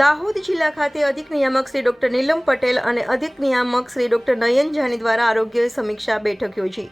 દાહોદ જિલ્લા ખાતે અધિક નિયામક શ્રી ડોક્ટર નીલમ પટેલ અને અધિક નિયામક શ્રી ડોક્ટર નયન જાની દ્વારા આરોગ્ય સમીક્ષા બેઠક યોજી.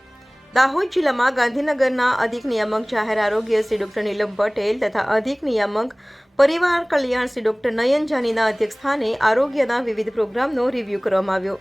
દાહોદ જિલ્લામાં ગાંધીનગરના અધિક નિયામક જાહેર આરોગ્ય શ્રી ડોક્ટર નીલમ પટેલ તથા અધિક નિયામક પરિવાર કલ્યાણ શ્રી ડોક્ટર નયન જાનીના અધ્યક્ષસ્થાને આરોગ્યના વિવિધ પ્રોગ્રામનો રિવ્યૂ કરવામાં આવ્યો.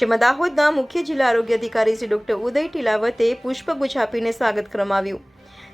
જેમાં દાહોદના મુખ્ય જિલ્લા આરોગ્ય અધિકારી શ્રી ડોક્ટર ઉદય ટીલાવતે પુષ્પગુચ્છ આપીને સ્વાગત કરવામાં આવ્યું.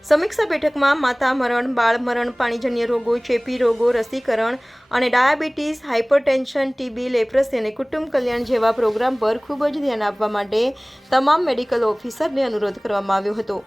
સમીક્ષા બેઠકમાં માતા મરણ, બાળ મરણ, પાણીજન્ય રોગો, ચેપી રોગો, રસીકરણ અને ડાયાબિટીસ હાઇપરટેન્શન ટીબી, લેપ્રસી અને કુટુંબ કલ્યાણ જેવા પ્રોગ્રામ પર ખૂબ જ ધ્યાન આપવા માટે તમામ મેડિકલ ઓફિસરને અનુરોધ કરવામાં આવ્યો હતો.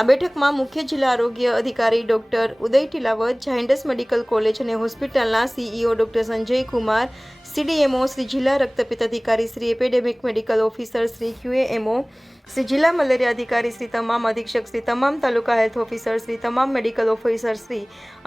આ બેઠકમાં મુખ્ય જિલ્લા આરોગ્ય અધિકારી doctor Uday Tilavat Zydus medical college અને હોસ્પિટલના CEO doctor Sanjay Kumar, CDMO Shri જિલ્લા રક્તપિત અધિકારી Shri epidemic medical officer Shri QAMO Shri જિલ્લા મલેરિયા અધિકારી શ્રી તમામ અધિક્ષક શ્રી તમામ તાલુકા હેલ્થ ઓફિસર શ્રી તમામ મેડિકલ ઓફિસર શ્રી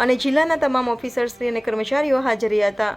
અને જિલ્લાના તમામ ઓફિસર શ્રી અને કર્મચારીઓ હાજર હતા.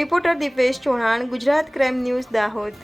Reporter Dipesh Chauhan, Gujarat crime news Dahod.